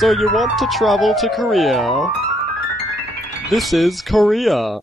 So you want to travel to Korea? This is Korea.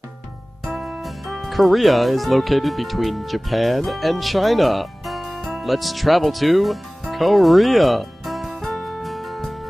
Korea is located between Japan and China. Let's travel to Korea.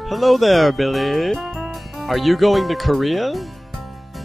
Hello there, Billy. Are you going to Korea?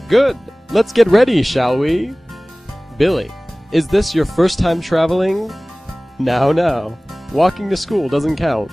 Good. Let's get ready, shall we? Billy, is this your first time traveling? Now, now. Walking to school doesn't count.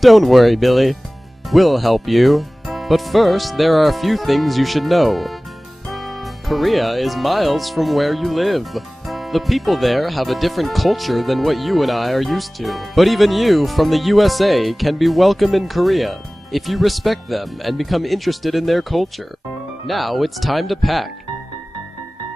Don't worry, Billy. We'll help you. But first, there are a few things you should know. Korea is miles from where you live. The people there have a different culture than what you and I are used to. But even you from the USA can be welcome in Korea if you respect them and become interested in their culture. Now it's time to pack.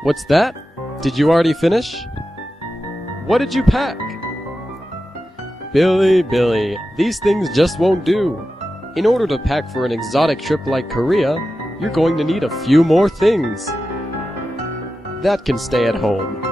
What's that? Did you already finish? What did you pack? Billy, Billy, these things just won't do. In order to pack for an exotic trip like Korea, you're going to need a few more things. That can stay at home.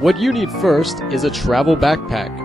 What you need first is a travel backpack.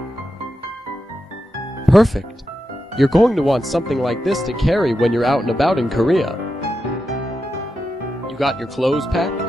Perfect. You're going to want something like this to carry when you're out and about in Korea. You got your clothes packed?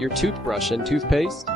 Your toothbrush and toothpaste?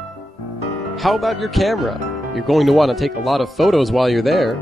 How about your camera? You're going to want to take a lot of photos while you're there.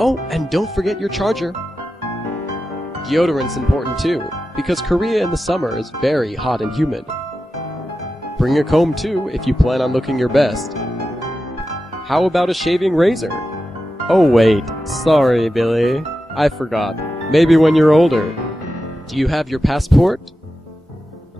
Oh, and don't forget your charger. Deodorant's important too, because Korea in the summer is very hot and humid. Bring a comb too if you plan on looking your best. How about a shaving razor? Oh wait, sorry Billy, I forgot. Maybe when you're older. Do you have your passport?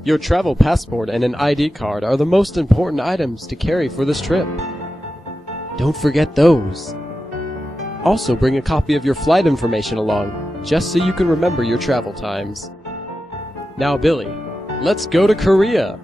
Your travel passport and an ID card are the most important items to carry for this trip. Don't forget those. Also bring a copy of your flight information along, just so you can remember your travel times. Now Billy, let's go to Korea.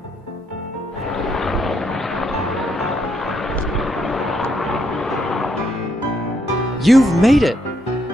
You've made it!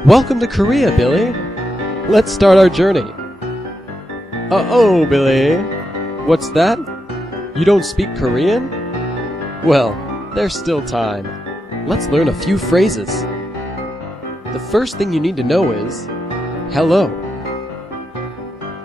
Welcome to Korea, Billy! Let's start our journey. Uh-oh, Billy. What's that? You don't speak Korean? Well, there's still time. Let's learn a few phrases The first thing you need to know is hello.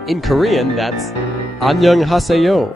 In Korean, that's 안녕하세요.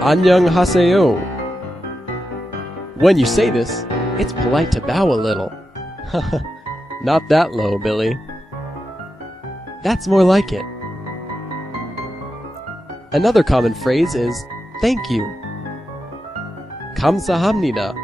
안녕하세요. When you say this, it's polite to bow a little. Not that low, Billy. That's more like it. Another common phrase is thank you. 감사합니다.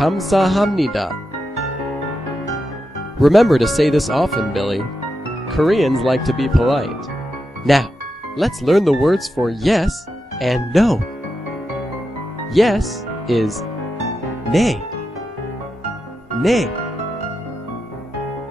Kamsahamnida. Remember to say this often, Billy. Koreans like to be polite. Now, let's learn the words for yes and no. Yes is nay, nay.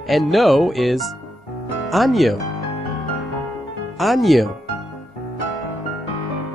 And no is anyo, anyo.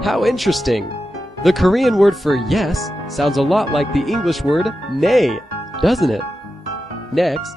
How interesting! The Korean word for yes sounds a lot like the English word nay, doesn't it? Next,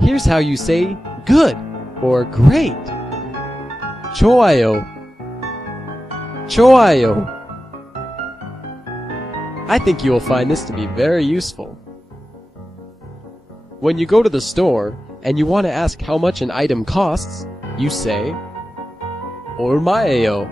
here's how you say good or great. 좋아요. 좋아요. I think you will find this to be very useful. When you go to the store and you want to ask how much an item costs, you say 얼마예요?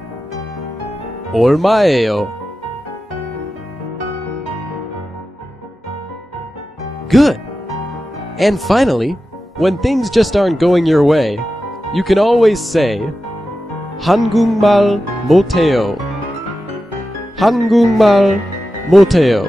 얼마예요? Good. And finally, when things just aren't going your way, you can always say 한국말 못해요. 한국말 못해요.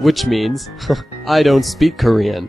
Which means I don't speak Korean.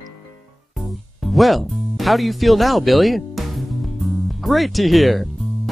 Well, how do you feel now, Billy? Great to hear.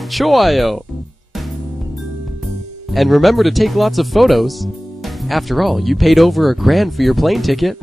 좋아요. And remember to take lots of photos. After all, you paid over a grand for your plane ticket.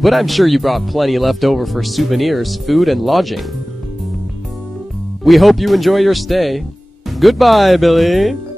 But I'm sure you brought plenty left over for souvenirs, food, and lodging. We hope you enjoy your stay. Goodbye, Billy.